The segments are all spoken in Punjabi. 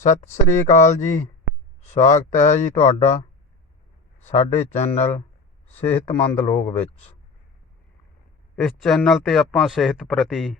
ਸਤਿ ਸ੍ਰੀ ਅਕਾਲ ਜੀ। ਸਵਾਗਤ ਹੈ ਜੀ ਤੁਹਾਡਾ ਸਾਡੇ ਚੈਨਲ ਸਿਹਤਮੰਦ ਲੋਕ ਵਿੱਚ। ਇਸ ਚੈਨਲ ਤੇ ਆਪਾਂ ਸਿਹਤ ਪ੍ਰਤੀ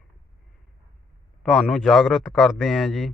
ਤੁਹਾਨੂੰ ਜਾਗਰੂਕ ਕਰਦੇ ਹਾਂ ਜੀ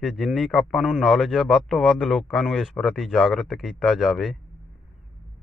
ਕਿ ਜਿੰਨੀ ਕੁ ਆਪਾਂ ਨੂੰ ਨੌਲੇਜ ਹੈ, ਵੱਧ ਤੋਂ ਵੱਧ ਲੋਕਾਂ ਨੂੰ ਇਸ ਪ੍ਰਤੀ ਜਾਗਰੂਕ ਕੀਤਾ ਜਾਵੇ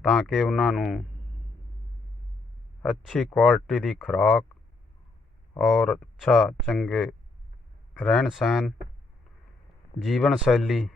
ਤਾਂ ਕਿ ਉਹਨਾਂ ਨੂੰ ਅੱਛੀ ਕੁਆਲਿਟੀ ਦੀ ਖੁਰਾਕ ਔਰ ਅੱਛਾ ਚੰਗੇ ਰਹਿਣ ਸਹਿਣ ਜੀਵਨ ਸ਼ੈਲੀ।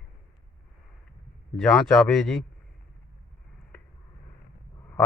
ਜਾਂਚ ਆਵੇ ਜੀ।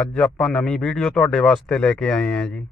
ਅੱਜ ਆਪਾਂ ਨਵੀਂ ਵੀਡੀਓ ਤੁਹਾਡੇ ਵਾਸਤੇ ਲੈ ਕੇ ਆਏ ਹਾਂ ਜੀ।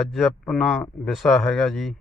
ਅੱਜ ਆਪਣਾ ਵਿਸ਼ਾ ਹੈਗਾ ਜੀ,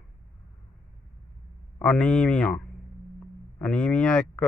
ਅਨੀਮੀਆ। ਅਨੀਮੀਆ ਇੱਕ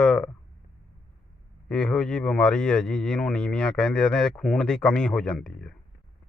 ਇਹੋ ਜੀ ਬਿਮਾਰੀ ਹੈ ਜੀ, ਜਿਹਨੂੰ ਅਨੀਮੀਆ ਕਹਿੰਦੇ ਆ ਇਹ ਖੂਨ ਦੀ ਕਮੀ ਹੋ ਜਾਂਦੀ ਹੈ।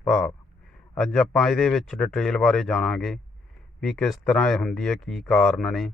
ਭਾਵ, ਅੱਜ ਆਪਾਂ ਇਹਦੇ ਵਿੱਚ ਡਿਟੇਲ ਬਾਰੇ ਜਾਣਾਂਗੇ ਵੀ ਕਿਸ ਤਰ੍ਹਾਂ ਇਹ ਹੁੰਦੀ ਹੈ, ਕੀ ਕਾਰਨ ਨੇ।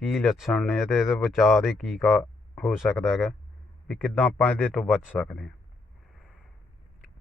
ਕੀ ਲੱਛਣ ਨੇ ਤੇ ਇਹਦੇ ਬਚਾਅ ਦੇ ਕੀ ਕਾ ਹੋ ਸਕਦਾ ਹੈਗਾ ਵੀ ਕਿੱਦਾਂ ਆਪਾਂ ਇਹਦੇ ਤੋਂ ਬਚ ਸਕਦੇ ਹਾਂ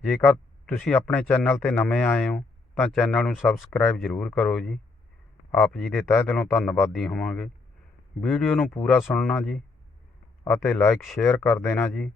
ਜੇਕਰ ਤੁਸੀਂ ਆਪਣੇ ਚੈਨਲ ਤੇ ਨਵੇਂ ਆਏ ਹੋ ਤਾਂ ਚੈਨਲ ਨੂੰ ਸਬਸਕ੍ਰਾਈਬ ਜ਼ਰੂਰ ਕਰੋ ਜੀ ਆਪ ਜੀ ਦੇ ਤਹਿ ਦਿਲੋਂ ਧੰਨਵਾਦੀ ਹੋਵਾਂਗੇ ਵੀਡੀਓ ਨੂੰ ਪੂਰਾ ਸੁਣਨਾ ਜੀ ਅਤੇ ਲਾਈਕ ਸ਼ੇਅਰ ਕਰ ਦੇਣਾ ਜੀ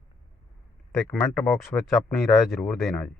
ਤੇ ਕਮੈਂਟ ਬਾਕਸ ਵਿੱਚ ਆਪਣੀ رائے ਜ਼ਰੂਰ ਦੇਣਾ ਜੀ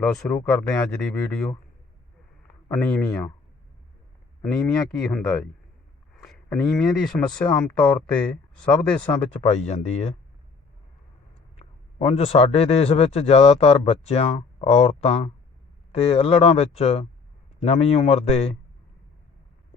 ਲਓ ਸ਼ੁਰੂ ਕਰਦੇ ਹਾਂ ਅੱਜ ਦੀ ਵੀਡੀਓ ਅਨੀਮੀਆ ਅਨੀਮੀਆ ਕੀ ਹੁੰਦਾ ਜੀ ਅਨੀਮੀਆ ਦੀ ਸਮੱਸਿਆ ਆਮ ਤੌਰ ਤੇ ਸਭ ਦੇਸ਼ਾਂ ਵਿੱਚ ਪਾਈ ਜਾਂਦੀ ਹੈ। ਉਂਝ ਸਾਡੇ ਦੇਸ਼ ਵਿੱਚ ਜ਼ਿਆਦਾਤਰ ਬੱਚਿਆਂ, ਔਰਤਾਂ ਤੇ ਅਲੜਾਂ ਵਿੱਚ ਨਵੀਂ ਉਮਰ ਦੇ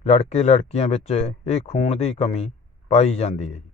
ਲੜਕੇ ਲੜਕੀਆਂ ਵਿੱਚ ਇਹ ਖੂਨ ਦੀ ਕਮੀ ਪਾਈ ਜਾਂਦੀ ਹੈ ਜੀ।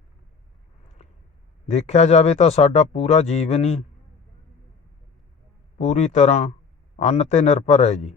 ਦੇਖਿਆ ਜਾਵੇ ਤਾਂ ਸਾਡਾ ਪੂਰਾ ਜੀਵਨ ਹੀ ਪੂਰੀ ਤਰ੍ਹਾਂ ਅੰਨ ਤੇ ਨਿਰਭਰ ਹੈ ਜੀ।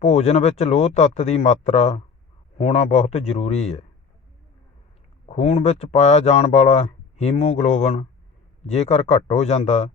ਭੋਜਨ ਵਿੱਚ ਲੋਹ ਤੱਤ ਦੀ ਮਾਤਰਾ ਹੋਣਾ ਬਹੁਤ ਜ਼ਰੂਰੀ ਹੈ। ਖੂਨ ਵਿੱਚ ਪਾਇਆ ਜਾਣ ਵਾਲਾ ਹੀਮੋਗਲੋਬਨ ਜੇਕਰ ਘੱਟ ਹੋ ਜਾਂਦਾ,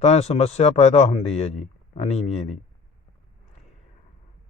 ਤਾਂ ਇਹ ਸਮੱਸਿਆ ਪੈਦਾ ਹੁੰਦੀ ਹੈ ਜੀ, ਅਨੀਮੀਆ ਦੀ।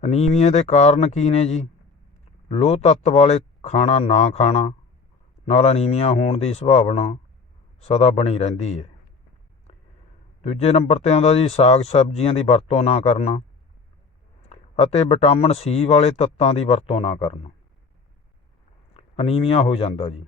ਅਨੀਮੀਆ ਦੇ ਕਾਰਨ ਕੀ ਨੇ ਜੀ? ਲੋਹ ਤੱਤ ਵਾਲੇ ਖਾਣਾ ਨਾ ਖਾਣਾ, ਨਾਲ ਅਨੀਮੀਆ ਹੋਣ ਦੀ ਸੰਭਾਵਨਾ ਸਦਾ ਬਣੀ ਰਹਿੰਦੀ ਹੈ। ਦੂਜੇ ਨੰਬਰ ਤੇ ਆਉਂਦਾ ਜੀ, ਸਾਗ ਸਬਜ਼ੀਆਂ ਦੀ ਵਰਤੋਂ ਨਾ ਕਰਨਾ। ਅਤੇ ਵਿਟਾਮਿਨ ਸੀ ਵਾਲੇ ਤੱਤਾਂ ਦੀ ਵਰਤੋਂ ਨਾ ਕਰਨ। ਅਨੀਮੀਆ ਹੋ ਜਾਂਦਾ ਜੀ।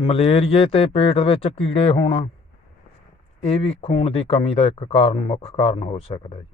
ਮਲੇਰੀਏ ਤੇ ਪੇਟ ਵਿੱਚ ਕੀੜੇ ਹੋਣਾ, ਇਹ ਵੀ ਖੂਨ ਦੀ ਕਮੀ ਦਾ ਇੱਕ ਕਾਰਨ, ਮੁੱਖ ਕਾਰਨ ਹੋ ਸਕਦਾ ਜੀ।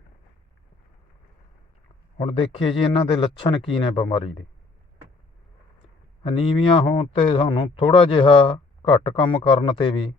ਹੁਣ ਦੇਖੀਏ ਜੀ ਇਹਨਾਂ ਦੇ ਲੱਛਣ ਕੀ ਨੇ ਬਿਮਾਰੀ ਦੇ। ਅਨੀਮੀਆ ਹੋਣ ਤੇ ਸਾਨੂੰ ਥੋੜਾ ਜਿਹਾ ਘੱਟ ਕੰਮ ਕਰਨ ਤੇ ਵੀ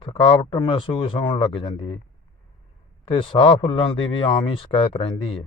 ਥਕਾਵਟ ਮਹਿਸੂਸ ਹੋਣ ਲੱਗ ਜਾਂਦੀ ਹੈ। ਤੇ ਸਾਹ ਫੁੱਲਣ ਦੀ ਵੀ ਆਮ ਹੀ ਸ਼ਿਕਾਇਤ ਰਹਿੰਦੀ ਹੈ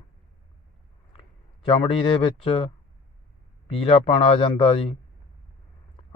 ਚਮੜੀ ਦੇ ਵਿੱਚ ਪੀਲਾਪਣ ਆ ਜਾਂਦਾ ਜੀ।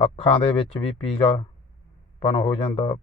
ਅੱਖਾਂ ਦੇ ਵਿੱਚ ਵੀ ਪੀਲਾਪਣ ਹੋ ਜਾਂਦਾ।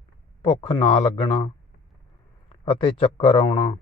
ਭੁੱਖ ਨਾ ਲੱਗਣਾ ਅਤੇ ਚੱਕਰ ਆਉਣਾ।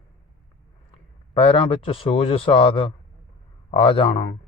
ਪੈਰਾਂ ਵਿੱਚ ਸੋਜ ਸਾਦ ਆ ਜਾਣਾ।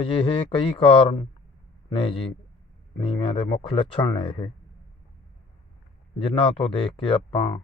ਅਜਿਹੇ ਕਈ ਕਾਰਨ ਨੇ ਜੀ, ਨੀਵਿਆਂ ਦੇ ਮੁੱਖ ਲੱਛਣ ਨੇ ਇਹ। ਜਿਨ੍ਹਾਂ ਤੋਂ ਦੇਖ ਕੇ ਆਪਾਂ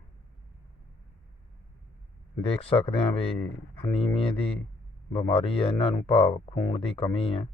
ਦੇਖ ਸਕਦੇ ਹਾਂ ਵੀ ਅਨੀਮੀਆ ਦੀ ਬਿਮਾਰੀ ਹੈ, ਇਹਨਾਂ ਨੂੰ ਭਾਵ ਖੂਨ ਦੀ ਕਮੀ ਹੈ।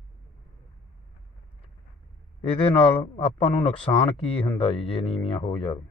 ਇਹਦੇ ਨਾਲ ਆਪਾਂ ਨੂੰ ਨੁਕਸਾਨ ਕੀ ਹੁੰਦਾ ਜੀ ਜੇ ਅਨੀਮੀਆ ਹੋ ਜਾਵੇ?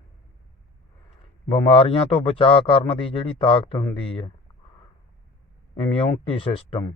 ਬਿਮਾਰੀਆਂ ਤੋਂ ਬਚਾਅ ਕਰਨ ਦੀ ਜਿਹੜੀ ਤਾਕਤ ਹੁੰਦੀ ਹੈ ਇਮਿਊਨਿਟੀ ਸਿਸਟਮ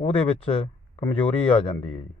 ਉਹਦੇ ਵਿੱਚ ਕਮਜ਼ੋਰੀ ਆ ਜਾਂਦੀ ਹੈ ਜੀ।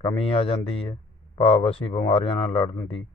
ਕਮੀ ਆ ਜਾਂਦੀ ਹੈ, ਭਾਵ ਅਸੀਂ ਬਿਮਾਰੀਆਂ ਨਾਲ ਲੜਨ ਦੀ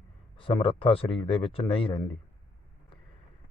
ਸਮਰੱਥਾ ਸਰੀਰ ਦੇ ਵਿੱਚ ਨਹੀਂ ਰਹਿੰਦੀ।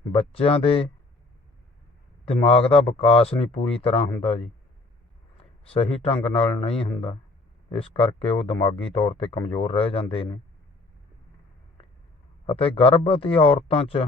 ਬੱਚਿਆਂ ਦੇ ਦਿਮਾਗ ਦਾ ਵਿਕਾਸ ਨਹੀਂ ਪੂਰੀ ਤਰ੍ਹਾਂ ਹੁੰਦਾ ਜੀ। ਸਹੀ ਢੰਗ ਨਾਲ ਨਹੀਂ ਹੁੰਦਾ। ਇਸ ਕਰਕੇ ਉਹ ਦਿਮਾਗੀ ਤੌਰ ਤੇ ਕਮਜ਼ੋਰ ਰਹਿ ਜਾਂਦੇ ਨੇ। ਅਤੇ ਗਰਭਵਤੀ ਔਰਤਾਂ 'ਚ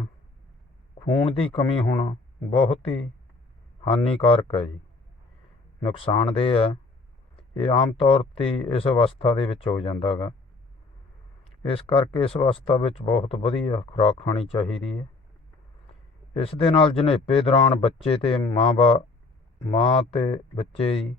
ਖੂਨ ਦੀ ਕਮੀ ਹੋਣਾ ਬਹੁਤ ਹੀ ਹਾਨੀਕਾਰਕ ਹੈ ਜੀ। ਨੁਕਸਾਨਦੇਹ ਹੈ। ਇਹ ਆਮ ਤੌਰ ਤੇ ਇਸ ਅਵਸਥਾ ਦੇ ਵਿੱਚ ਹੋ ਜਾਂਦਾ ਗਾ ਇਸ ਕਰਕੇ ਇਸ ਅਵਸਥਾ ਵਿੱਚ ਬਹੁਤ ਵਧੀਆ ਖੁਰਾਕ ਖਾਣੀ ਚਾਹੀਦੀ ਹੈ। ਇਸ ਦੇ ਨਾਲ ਜਨੇਪੇ ਦੌਰਾਨ ਬੱਚੇ ਤੇ ਮਾਂ-ਬਾ ਮਾਂ ਤੇ ਬੱਚੇ ਦੀ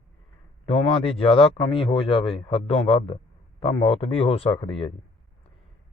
ਦੋਵਾਂ ਦੀ ਜ਼ਿਆਦਾ ਕਮੀ ਹੋ ਜਾਵੇ ਹੱਦੋਂ ਵੱਧ ਤਾਂ ਮੌਤ ਵੀ ਹੋ ਸਕਦੀ ਹੈ ਜੀ।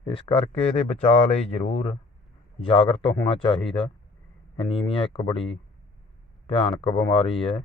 ਇਸ ਕਰਕੇ ਇਹਦੇ ਬਚਾਅ ਲਈ ਜ਼ਰੂਰ ਜਾਗਰਤ ਹੋਣਾ ਚਾਹੀਦਾ। ਅਨੀਮੀਆ ਇੱਕ ਬੜੀ ਭਿਆਨਕ ਬਿਮਾਰੀ ਹੈ।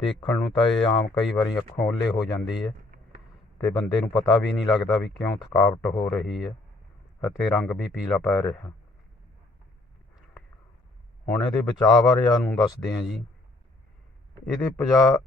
ਦੇਖਣ ਨੂੰ ਤਾਂ ਇਹ ਆਮ ਕਈ ਵਾਰੀ ਅੱਖੋਂ ਓਲੇ ਹੋ ਜਾਂਦੀ ਹੈ ਤੇ ਬੰਦੇ ਨੂੰ ਪਤਾ ਵੀ ਨਹੀਂ ਲੱਗਦਾ ਵੀ ਕਿਉਂ ਥਕਾਵਟ ਹੋ ਰਹੀ ਹੈ ਅਤੇ ਰੰਗ ਵੀ ਪੀਲਾ ਪੈ ਰਿਹਾ। ਹੁਣ ਇਹਦੇ ਬਚਾਅ ਬਾਰੇ ਸਾਨੂੰ ਦੱਸਦੇ ਹਾਂ ਜੀ। ਇਹਦੇ ਪਜਾ,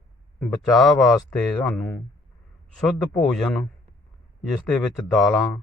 ਬਚਾਅ ਵਾਸਤੇ ਸਾਨੂੰ ਸ਼ੁੱਧ ਭੋਜਨ, ਜਿਸ ਦੇ ਵਿੱਚ ਦਾਲਾਂ,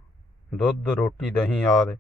ਦੁੱਧ, ਰੋਟੀ, ਦਹੀਂ ਆਦਿ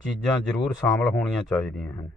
ਚੀਜ਼ਾਂ ਜ਼ਰੂਰ ਸ਼ਾਮਲ ਹੋਣੀਆਂ ਚਾਹੀਦੀਆਂ ਹਨ।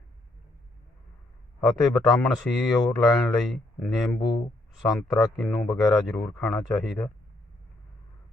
ਅਤੇ ਵਿਟਾਮਿਨ ਸੀ ਹੋਰ ਲੈਣ ਲਈ ਨਿੰਬੂ, ਸੰਤਰਾ, ਕਿੰਨੂ ਵਗੈਰਾ ਜ਼ਰੂਰ ਖਾਣਾ ਚਾਹੀਦਾ।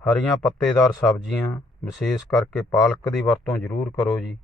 ਹਰੀਆਂ ਪੱਤੇਦਾਰ ਸਬਜ਼ੀਆਂ, ਵਿਸ਼ੇਸ਼ ਕਰਕੇ ਪਾਲਕ ਦੀ ਵਰਤੋਂ ਜ਼ਰੂਰ ਕਰੋ ਜੀ,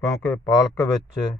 ਕਿਉਂਕਿ ਪਾਲਕ ਵਿੱਚ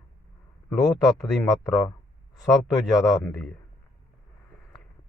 ਲੋਹ ਤੱਤ ਦੀ ਮਾਤਰਾ ਸਭ ਤੋਂ ਜ਼ਿਆਦਾ ਹੁੰਦੀ ਹੈ।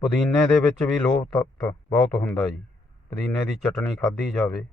ਪੁਦੀਨੇ ਦੇ ਵਿੱਚ ਵੀ ਲੋਹ ਤੱਤ ਬਹੁਤ ਹੁੰਦਾ ਜੀ। ਪੁਦੀਨੇ ਦੀ ਚਟਣੀ ਖਾਧੀ ਜਾਵੇ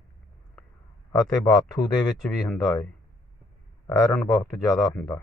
ਅਤੇ ਬਾਥੂ ਦੇ ਵਿੱਚ ਵੀ ਹੁੰਦਾ ਹੈ ਆਇਰਨ ਬਹੁਤ ਜ਼ਿਆਦਾ ਹੁੰਦਾ।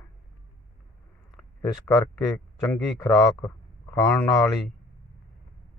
ਇਸ ਕਰਕੇ ਚੰਗੀ ਖੁਰਾਕ ਖਾਣ ਨਾਲ ਹੀ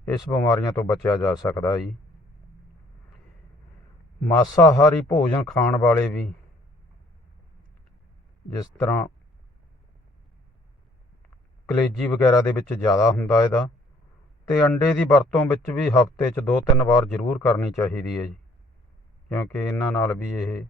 ਇਸ ਬਿਮਾਰੀਆਂ ਤੋਂ ਬਚਿਆ ਜਾ ਸਕਦਾ ਜੀ। ਮਾਸਾਹਾਰੀ ਭੋਜਨ ਖਾਣ ਵਾਲੇ ਵੀ ਜਿਸ ਤਰ੍ਹਾਂ ਕਲੇਜੀ ਵਗੈਰਾ ਦੇ ਵਿੱਚ ਜ਼ਿਆਦਾ ਹੁੰਦਾ ਇਹਦਾ। ਤੇ ਅੰਡੇ ਦੀ ਵਰਤੋਂ ਵਿੱਚ ਵੀ ਹਫ਼ਤੇ 'ਚ ਦੋ ਤਿੰਨ ਵਾਰ ਜ਼ਰੂਰ ਕਰਨੀ ਚਾਹੀਦੀ ਹੈ ਜੀ। ਕਿਉਂਕਿ ਇਹਨਾਂ ਨਾਲ ਵੀ ਇਹ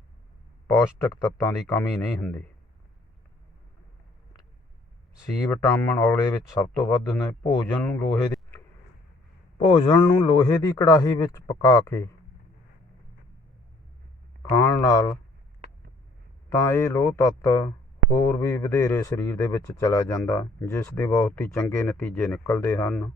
ਪੌਸ਼ਟਿਕ ਤੱਤਾਂ ਦੀ ਕਮੀ ਨਹੀਂ ਹੁੰਦੀ। ਸੀ ਵਿਟਾਮਿਨ ਔਲੇ ਵਿੱਚ ਸਭ ਤੋਂ ਵੱਧ ਹੁੰਦੇ ਭੋਜਨ ਨੂੰ ਲੋਹੇ ਦੀ ਭੋਜਨ ਨੂੰ ਲੋਹੇ ਦੀ ਕੜਾਹੀ ਵਿੱਚ ਪਕਾ ਕੇ ਖਾਣ ਨਾਲ ਤਾਂ ਇਹ ਲੋਹ ਤੱਤ ਹੋਰ ਵੀ ਵਧੇਰੇ ਸਰੀਰ ਦੇ ਵਿੱਚ ਚਲਾ ਜਾਂਦਾ, ਜਿਸ ਦੇ ਬਹੁਤ ਹੀ ਚੰਗੇ ਨਤੀਜੇ ਨਿਕਲਦੇ ਹਨ।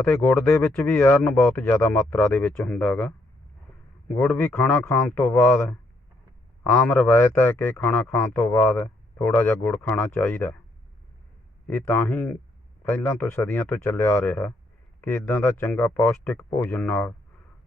ਅਤੇ ਗੁੜ ਦੇ ਵਿੱਚ ਵੀ ਆਇਰਨ ਬਹੁਤ ਜ਼ਿਆਦਾ ਮਾਤਰਾ ਦੇ ਵਿੱਚ ਹੁੰਦਾ ਹੈਗਾ। ਗੁੜ ਵੀ ਖਾਣਾ ਖਾਣ ਤੋਂ ਬਾਅਦ, ਆਮ ਰਵਾਇਤ ਹੈ ਕਿ ਖਾਣਾ ਖਾਣ ਤੋਂ ਬਾਅਦ ਥੋੜਾ ਜਿਹਾ ਗੁੜ ਖਾਣਾ ਚਾਹੀਦਾ ਇਹ ਤਾਂ ਹੀ ਪਹਿਲਾਂ ਤੋਂ ਸਦੀਆਂ ਤੋਂ ਚੱਲਿਆ ਆ ਰਿਹਾ ਕਿ ਇਦਾਂ ਦਾ ਚੰਗਾ ਪੌਸ਼ਟਿਕ ਭੋਜਨ ਨਾਲ,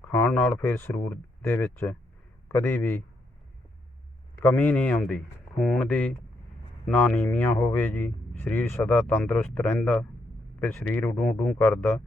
ਖਾਣ ਨਾਲ ਫਿਰ ਸਰੀਰ ਦੇ ਵਿੱਚ ਕਦੀ ਵੀ ਕਮੀ ਨਹੀਂ ਆਉਂਦੀ। ਖੂਨ ਦੀ ਨਾ ਨੀਵੀਆਂ ਹੋਵੇ ਜੀ। ਸਰੀਰ ਸਦਾ ਤੰਦਰੁਸਤ ਰਹਿੰਦਾ ਤੇ ਸਰੀਰ ਉਡੂ ਉਡੂ ਕਰਦਾ,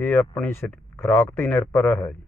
ਇਹ ਆਪਣੀ ਸ- ਖੁਰਾਕ ਤੇ ਨਿਰਭਰ ਹੈ ਜੀ।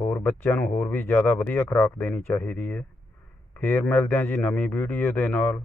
ਹੋਰ ਬੱਚਿਆਂ ਨੂੰ ਹੋਰ ਵੀ ਜ਼ਿਆਦਾ ਵਧੀਆ ਖੁਰਾਕ ਦੇਣੀ ਚਾਹੀਦੀ ਹੈ। ਫੇਰ ਮਿਲਦੇ ਹਾਂ ਜੀ ਨਵੀਂ ਵੀਡੀਓ ਦੇ ਨਾਲ।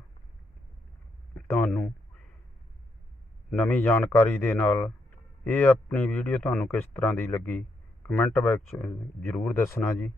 ਤੁਹਾਨੂੰ ਨਵੀਂ ਜਾਣਕਾਰੀ ਦੇ ਨਾਲ। ਇਹ ਆਪਣੀ ਵੀਡੀਓ ਤੁਹਾਨੂੰ ਕਿਸ ਤਰ੍ਹਾਂ ਦੀ ਲੱਗੀ, ਕਮੈਂਟ ਵਿੱਚ ਜ਼ਰੂਰ ਦੱਸਣਾ ਜੀ।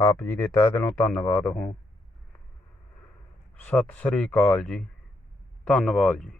ਆਪ ਜੀ ਦੇ ਤਹਿ ਦਿਲੋਂ ਧੰਨਵਾਦ ਹੋ ਸਤਿ ਸ੍ਰੀ ਅਕਾਲ ਜੀ। ਧੰਨਵਾਦ ਜੀ।